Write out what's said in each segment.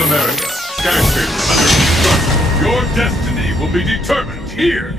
of America, skyscrapers under construction. Your destiny will be determined here.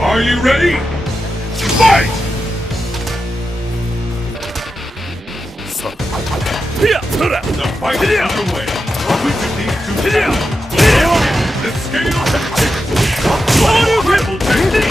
Are you ready? Fight! The fight is underway. Rebel!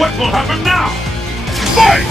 What will happen now? Fight!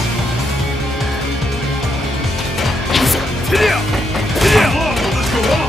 Let's go on!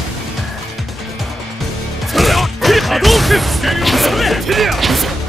波動拳それテリア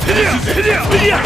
テリアテリアテリア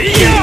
いや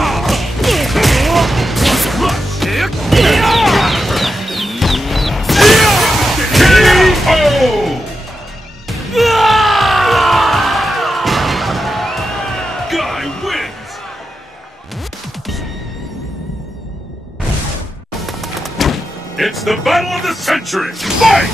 It's the battle of the century! Fight!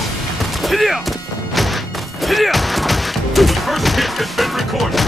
Hiya! Hiya! The first hit has been recorded.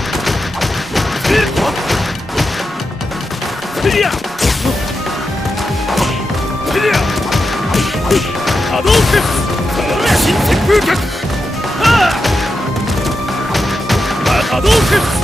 Hiya! Hiya! Adolphus! Shin Tekbuken! Ha! Adolphus!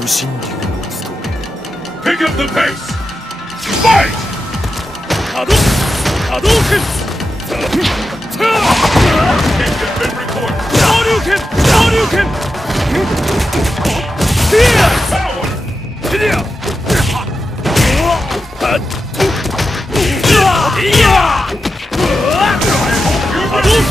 武神流の務め Pick up the pace! Fight! 波動波動拳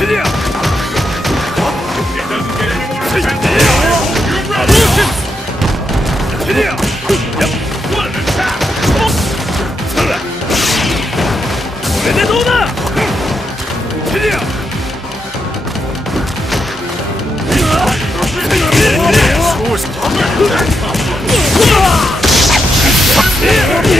Нет!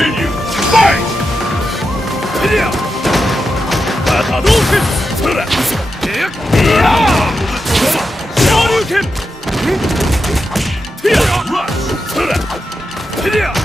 continue! Fight! Yeah!